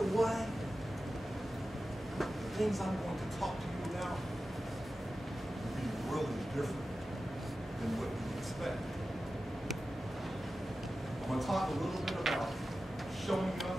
another way, the things I'm going to talk to you about will be really different than what you expect. I'm going to talk a little bit about showing up,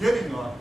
getting up,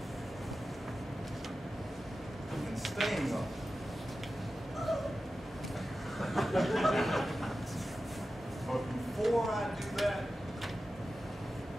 and staying up. But before I do that,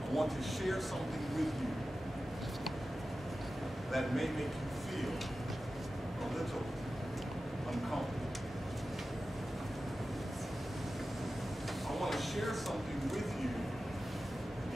I want to share something with you that may make you feel a little uncomfortable. I want to share something with you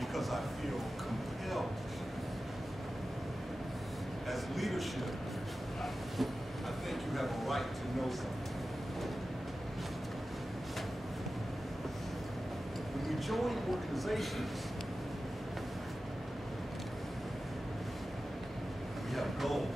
because I feel compelled to share. As leadership, I think you have a right to know something. When we join organizations, we have goals.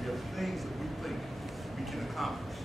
We have things that we think we can accomplish.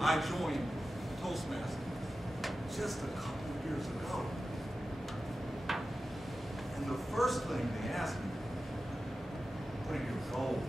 I joined Toastmasters just a couple of years ago. And the first thing they asked me, what are your goals?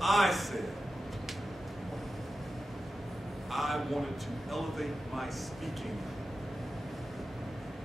I said, I wanted to elevate my speaking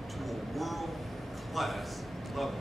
to a world-class level.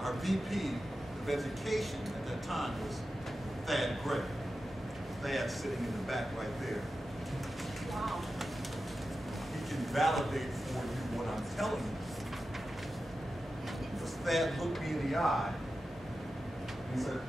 Our VP of Education at that time was Thad Gray. Thad sitting in the back right there. Wow. He can validate for you what I'm telling you. Because Thad looked me in the eye and said,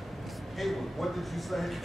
Hayward, what did you say?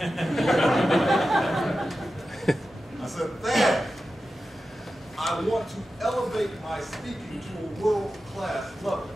I said, Thad, I want to elevate my speaking to a world-class level.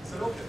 I said, okay,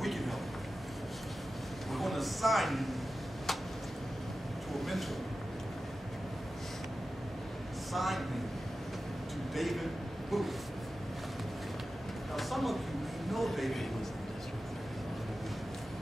we can help. We're going to assign you to a mentor. Assign me to David Booth. Now, some of you may know David Booth.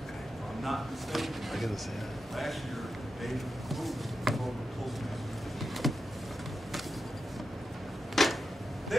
If I'm not mistaken. I gotta say that. Last year, David Booth was over Toastmasters.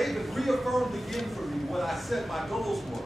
David reaffirmed again for me what I said my goals were.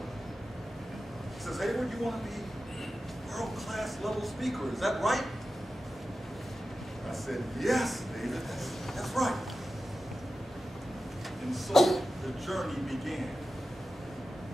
He says, Hayward, you want to be world-class level speaker, is that right? I said, yes, David, that's, that's right. And so the journey began,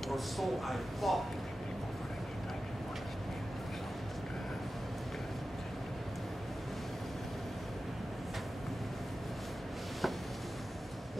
or so I thought.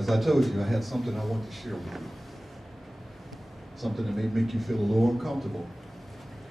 I told you, I had something I wanted to share with you. Something that may make you feel a little uncomfortable,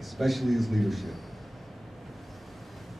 especially as leadership.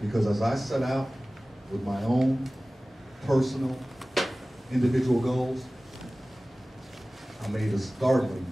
Because as I set out with my own personal, individual goals, I made a startling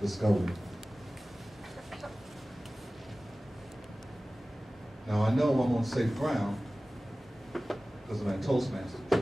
discovery. Now I know I'm on safe ground because I'm at Toastmasters.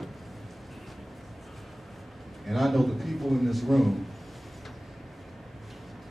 And I know the people in this room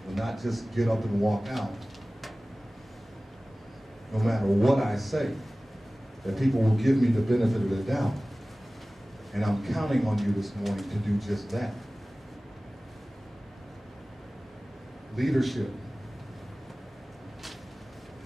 will not just get up and walk out, no matter what I say, that people will give me the benefit of the doubt. And I'm counting on you this morning to do just that. Leadership,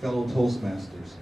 fellow Toastmasters.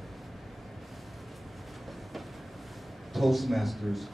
Toastmasters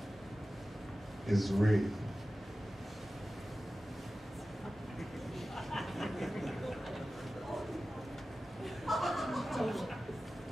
is rigged.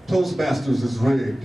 Toastmasters is rigged.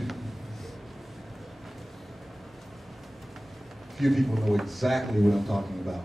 Few people know exactly what I'm talking about.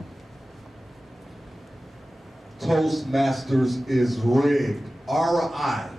Toastmasters is rigged. R-I-G-G-E-D.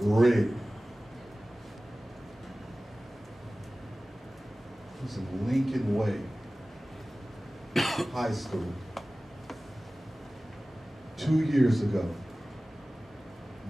Rigged. Was in Lincoln Way High School. Two years ago,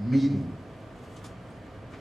meeting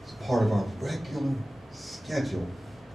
as part of our regular schedule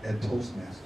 at Toastmasters.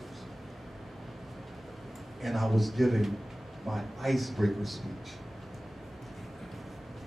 And I was giving my icebreaker speech.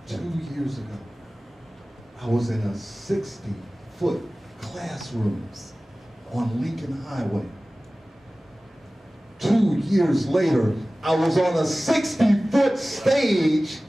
Two years ago, I was in a 60 foot classroom on Lincoln Highway. Two years later, I was on a 60 foot stage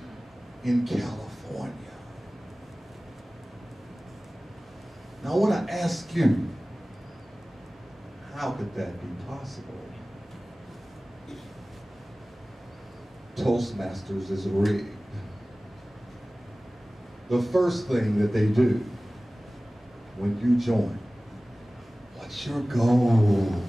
in California. Now I want to ask you, how could that be possible? Toastmasters is rigged. The first thing that they do when you join, what's your goal?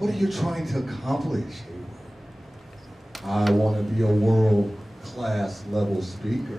What are you trying to accomplish? I want to be a world class level speaker.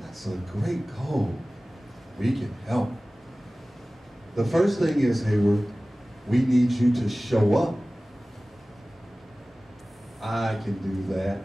That's a great goal. We can help. The first thing is, Hayward, we need you to show up. I can do that.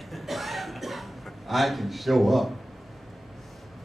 I can show up.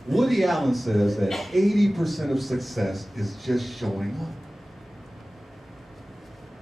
Woody Allen says that 80% of success is just showing up.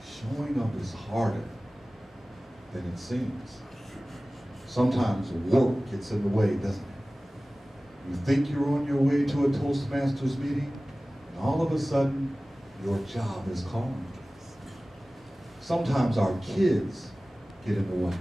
Showing up is harder than it seems. Sometimes work gets in the way, doesn't? You think you're on your way to a Toastmasters meeting, and all of a sudden, your job is calling. Sometimes our kids get in the way.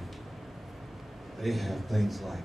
They have things like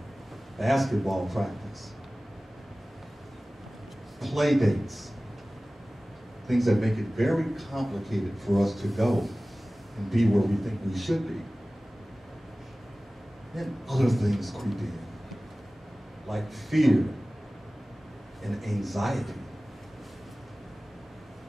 basketball practice, play dates, things that make it very complicated for us to go and be where we think we should be. And other things creep in, like fear and anxiety.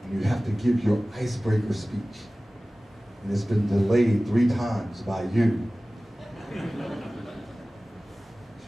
And you have to give your icebreaker speech, and it's been delayed three times by you.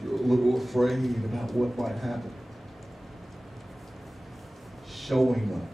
You're a little afraid about what might happen. Showing up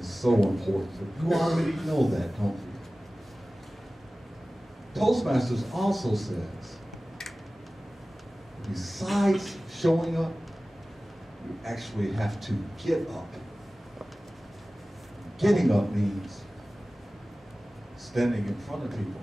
is so important. You already know that, don't you? Toastmasters also says, besides showing up, you actually have to get up. Getting up means standing in front of people.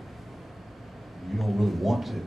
You don't really want to.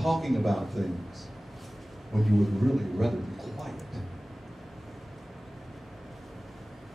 Talking about things when you would really rather be quiet.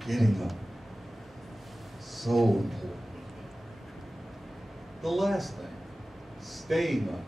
Getting up. So important. The last thing, staying up.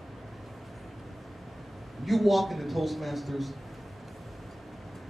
You walk into Toastmasters,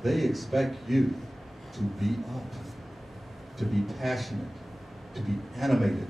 they expect you to be up, to be passionate, to be animated,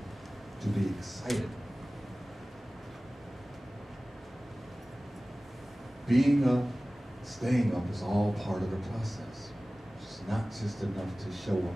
to be excited. Being up, staying up is all part of the process. It's not just enough to show up.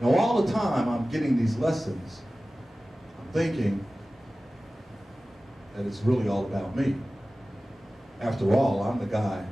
Now, all the time I'm getting these lessons, I'm thinking that it's really all about me. After all, I'm the guy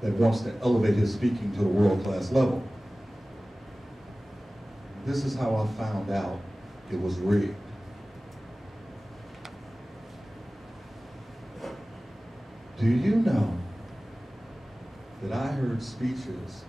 that wants to elevate his speaking to the world-class level. This is how I found out it was rigged. Do you know that I heard speeches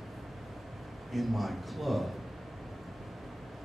in my club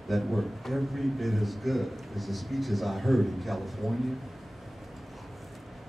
that were every bit as good as the speeches I heard in California?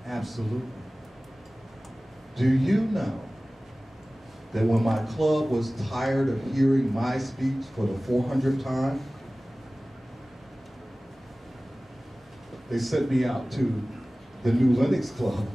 Absolutely. Do you know that when my club was tired of hearing my speech for the 400th time, they sent me out to the New Lenox Club.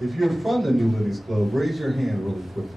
If you're from the New Lenox Club, raise your hand really quickly.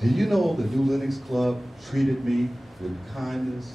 Do you know the New Lenox Club treated me with kindness,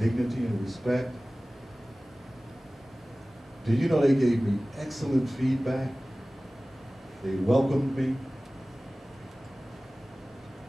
dignity, and respect? Do you know they gave me excellent feedback? They welcomed me.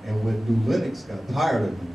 And when New Lenox got tired of me,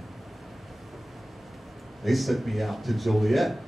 they sent me out to Joliet.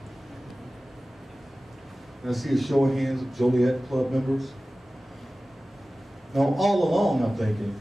I see a show of hands of Joliet Club members? Now, all along, I'm thinking,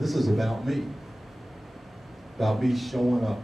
this is about me. About me showing up,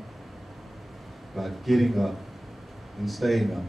about getting up and staying up.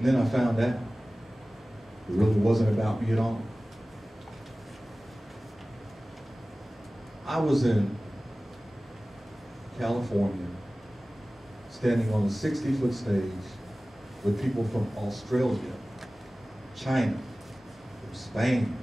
And then I found out it really wasn't about me at all. I was in California, standing on a 60 foot stage with people from Australia, China, Spain,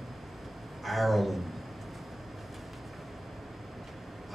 Ireland.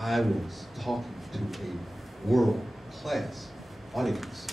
I was talking to a world class audience.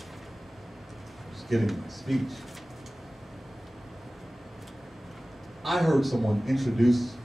Giving my speech. I heard someone introduce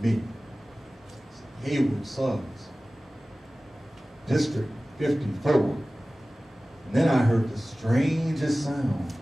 me, Hayward Suggs, District 54. And then I heard the strangest sound.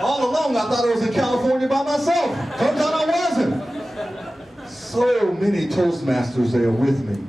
All along, I thought I was in California by myself. Turns out I wasn't. So many Toastmasters there with me.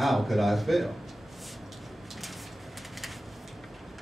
How could I fail?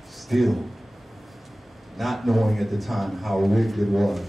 Still, not knowing at the time how rigged it was.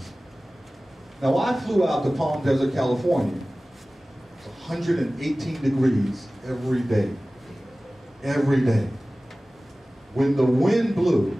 Now, I flew out to Palm Desert, California. It's 118 degrees every day. Every day. When the wind blew,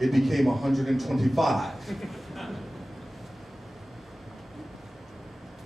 it became 125.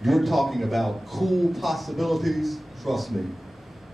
You're talking about cool possibilities. Trust me,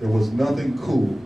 there was nothing cool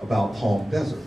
about Palm Desert.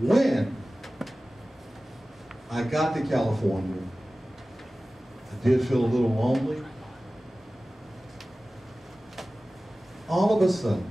When I got to California, I did feel a little lonely. All of a sudden,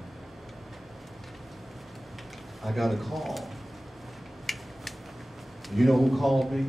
I got a call. You know who called me?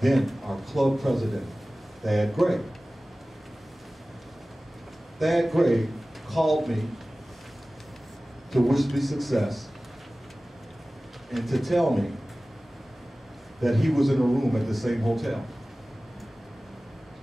Then our club president, Thad Gray. Thad Gray called me to wish me success and to tell me that he was in a room at the same hotel.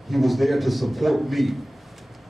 He was there to support me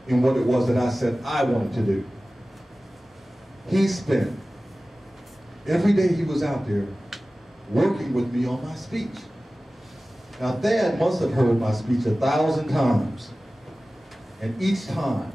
in what it was that I said I wanted to do. He spent every day he was out there working with me on my speech. Now, Thad must have heard my speech a thousand times. And each time,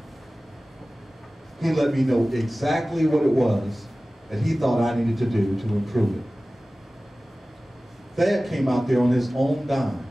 he let me know exactly what it was that he thought I needed to do to improve it. Thad came out there on his own dime.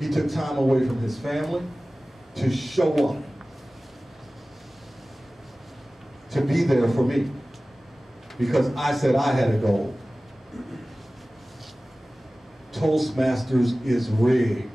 He took time away from his family to show up, to be there for me, because I said I had a goal. Toastmasters is rigged.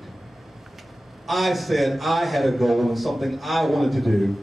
I said I had a goal and something I wanted to do,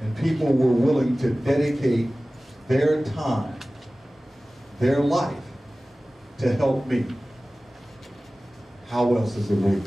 and people were willing to dedicate their time, their life, to help me. How else is it rigged?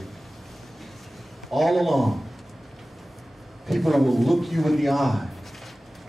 All along, people will look you in the eye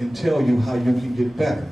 and tell you how you can get better.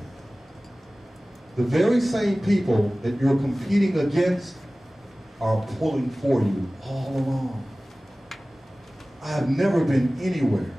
The very same people that you're competing against are pulling for you all along. I have never been anywhere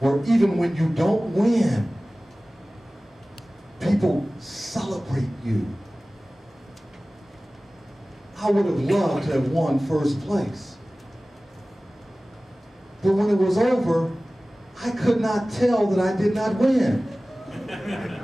where even when you don't win, people celebrate you. I would have loved to have won first place. But when it was over, I could not tell that I did not win.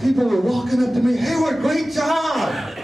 People were walking up to me, Hayward, great job.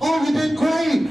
Oh, you did great.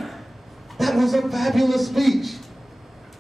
That was a fabulous speech.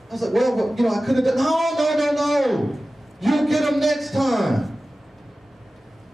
I was like, well, you know, I could have done, no, no, no, no. You'll get them next time.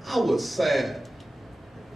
I was sad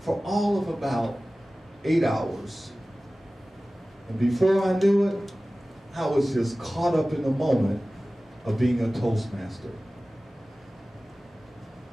for all of about eight hours. And before I knew it, I was just caught up in the moment of being a Toastmaster.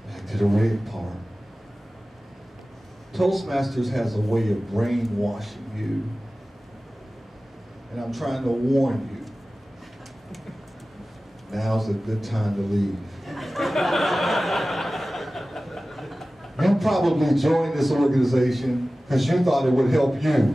Back to the red part. Toastmasters has a way of brainwashing you. And I'm trying to warn you. Now's a good time to leave. you probably joined this organization because you thought it would help you.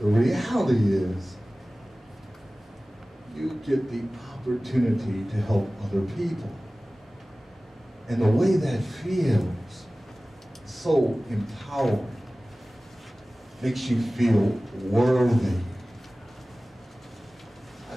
The reality is, you get the opportunity to help other people. And the way that feels, so empowering, makes you feel worthy.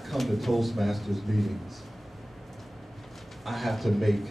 Come to Toastmasters meetings. I have to make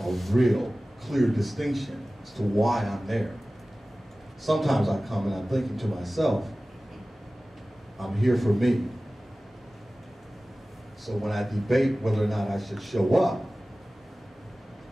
a real clear distinction as to why I'm there. Sometimes I come and I'm thinking to myself, I'm here for me. So when I debate whether or not I should show up,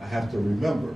I have to remember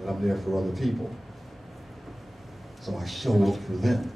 that I'm there for other people. So I show up for them.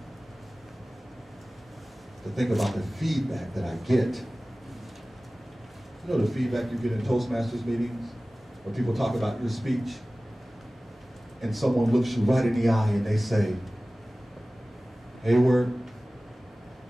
To think about the feedback that I get. You know the feedback you get in Toastmasters meetings? Where people talk about your speech and someone looks you right in the eye and they say, Hayward,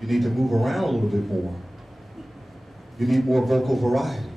you need to move around a little bit more. You need more vocal variety.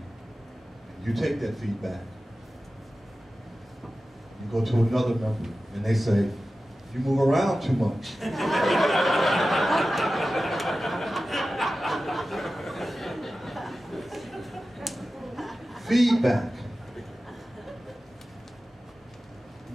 You take that feedback. You go to another member and they say, you move around too much. feedback.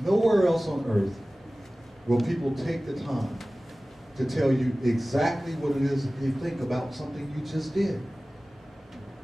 Nowhere else on earth will people take the time to tell you exactly what it is they think about something you just did.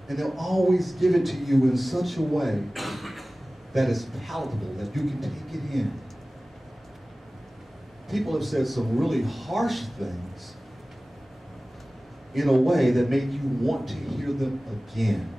And they'll always give it to you in such a way that is palatable, that you can take it in. People have said some really harsh things in a way that made you want to hear them again.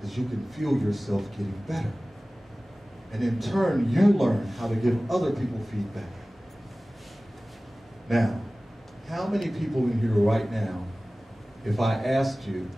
Because you can feel yourself getting better. And in turn, you learn how to give other people feedback. Now, how many people in here right now, if I asked you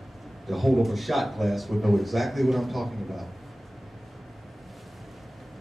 to hold up a shot glass, would know exactly what I'm talking about?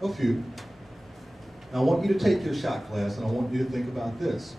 A few. Now, I want you to take your shot glass and I want you to think about this.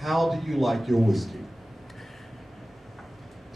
How do you like your whiskey?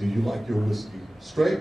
Do you like your whiskey straight?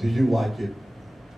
Do you like it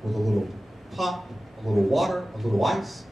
with a little pop, a little water, a little ice?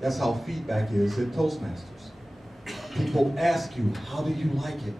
That's how feedback is at Toastmasters. People ask you, how do you like it?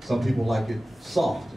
Some people like it soft,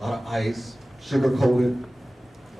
a lot of ice, sugar coated.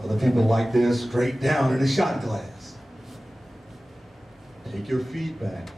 Other people like this straight down in a shot glass. Take your feedback,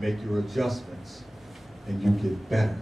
make your adjustments, and you get better.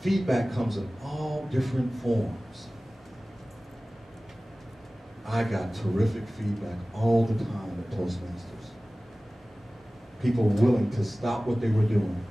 Feedback comes in all different forms. I got terrific feedback all the time at Toastmasters. People willing to stop what they were doing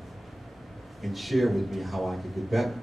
and share with me how I could get better.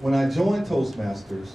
When I joined Toastmasters,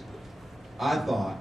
I thought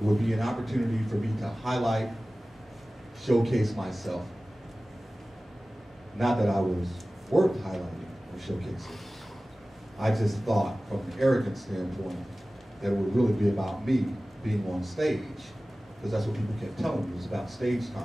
it would be an opportunity for me to highlight, showcase myself. Not that I was worth highlighting or showcasing. I just thought, from an arrogant standpoint, that it would really be about me being on stage, because that's what people kept telling me, it was about stage time.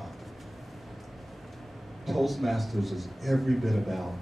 Toastmasters is every bit about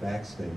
backstage,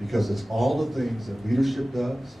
because it's all the things that leadership does,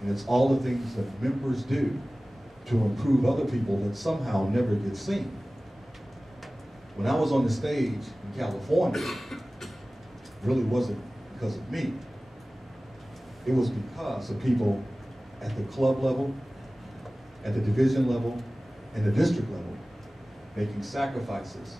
and it's all the things that members do to improve other people that somehow never get seen. When I was on the stage in California, it really wasn't because of me. It was because of people at the club level, at the division level, and the district level, making sacrifices,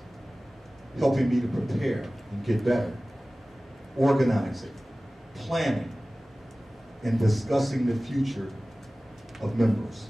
helping me to prepare and get better, organizing, planning, and discussing the future of members.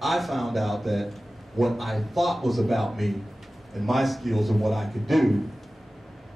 I found out that what I thought was about me and my skills and what I could do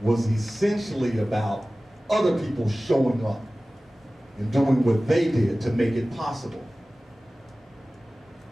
was essentially about other people showing up and doing what they did to make it possible.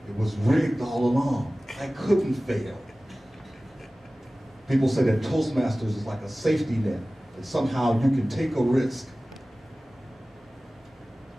It was rigged all along. I couldn't fail. People say that Toastmasters is like a safety net, that somehow you can take a risk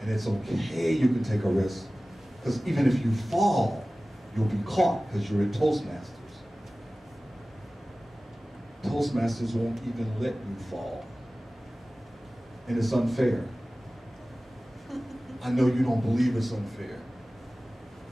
And it's okay you can take a risk. Because even if you fall, you'll be caught because you're at Toastmasters. Toastmasters won't even let you fall. And it's unfair. I know you don't believe it's unfair.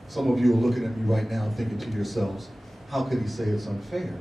Some of you are looking at me right now thinking to yourselves, how could he say it's unfair?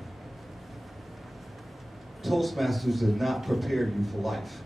Toastmasters did not prepare you for life.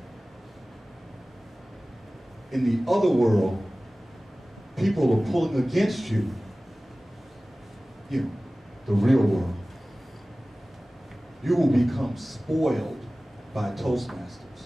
In the other world, people are pulling against you. You the real world. You will become spoiled by Toastmasters.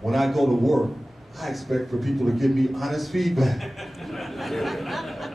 When I go to work, I expect for people to give me honest feedback.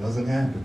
Doesn't happen.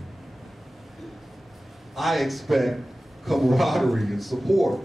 I expect camaraderie and support,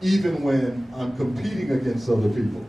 even when I'm competing against other people.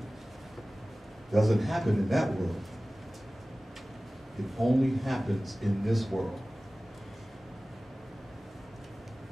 Doesn't happen in that world. It only happens in this world.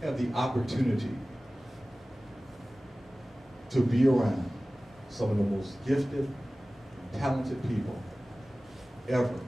Have the opportunity to be around some of the most gifted and talented people ever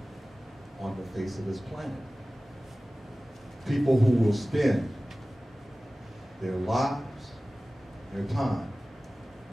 on the face of this planet. People who will spend their lives, their time,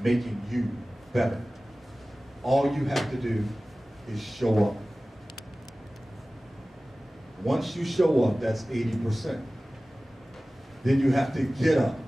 making you better. All you have to do is show up. Once you show up, that's 80%. Then you have to get up,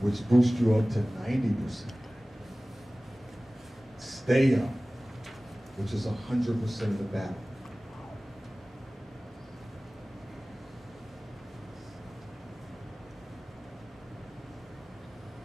which boosts you up to 90%. Stay up, which is 100% of the battle.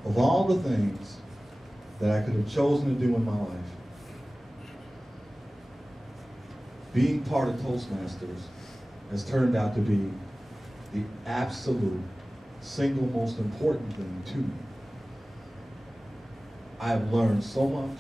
Of all the things that I could have chosen to do in my life, being part of Toastmasters has turned out to be the absolute single most important thing to me. I have learned so much.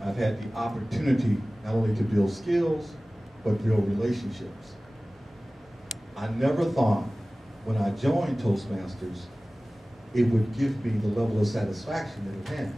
I've had the opportunity not only to build skills, but build relationships. I never thought when I joined Toastmasters, it would give me the level of satisfaction that it has.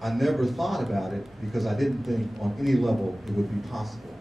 I never thought about it because I didn't think on any level it would be possible.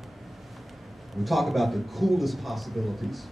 We talk about the coolest possibilities.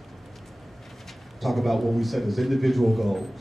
Talk about what we set as individual goals.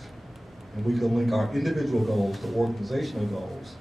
And we can link our individual goals to organizational goals.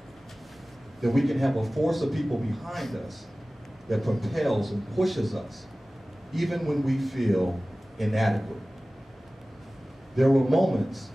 Then we can have a force of people behind us that propels and pushes us, even when we feel inadequate. There were moments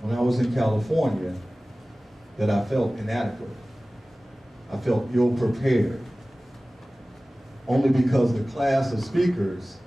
when I was in California that I felt inadequate. I felt ill prepared only because the class of speakers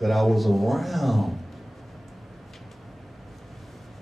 that I was around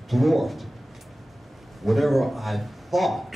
dwarfed whatever I thought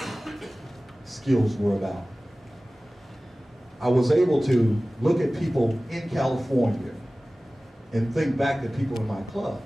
skills were about. I was able to look at people in California and think back to people in my club.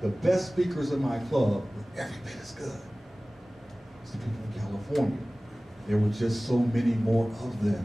The best speakers in my club were every bit as good as the people in California. There were just so many more of them.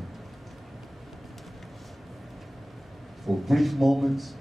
For brief moments,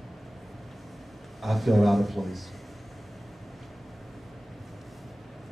I felt out of place.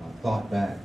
I thought back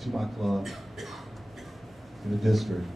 to my club, to the district,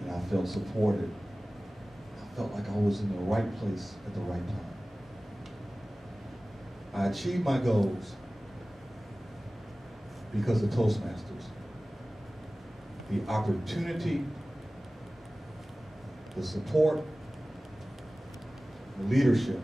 and I felt supported. I felt like I was in the right place at the right time. I achieved my goals because of Toastmasters. The opportunity the support, the leadership,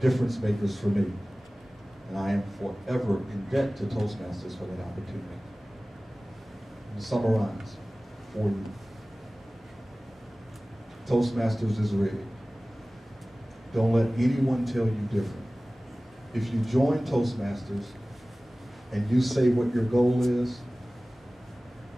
difference makers for me. And I am forever in debt to Toastmasters for that opportunity. To summarize for you, Toastmasters is ready. Don't let anyone tell you different. If you join Toastmasters and you say what your goal is,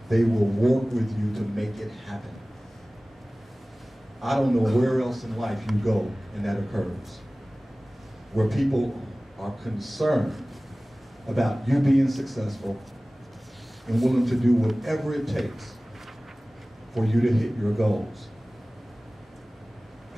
they will work with you to make it happen. I don't know where else in life you go and that occurs, where people are concerned about you being successful and willing to do whatever it takes for you to hit your goals.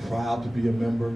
Proud to be a member,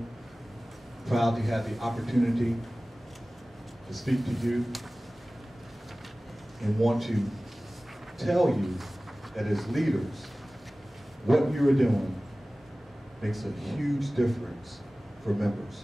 Proud to have the opportunity to speak to you and want to tell you that as leaders, what you are doing makes a huge difference for members.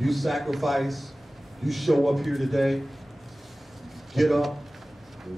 You sacrifice, you show up here today, get up,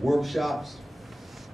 workshops,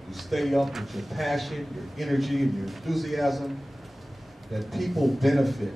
you stay up with your passion, your energy, and your enthusiasm, that people benefit.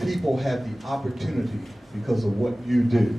People have the opportunity because of what you do.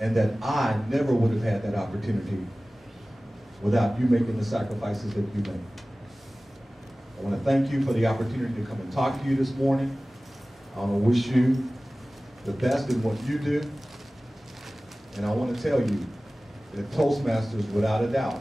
And that I never would have had that opportunity without you making the sacrifices that you made. I want to thank you for the opportunity to come and talk to you this morning. I want to wish you the best in what you do. And I want to tell you Toastmasters, without a doubt,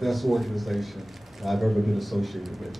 best organization I've ever been associated with.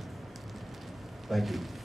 Thank you.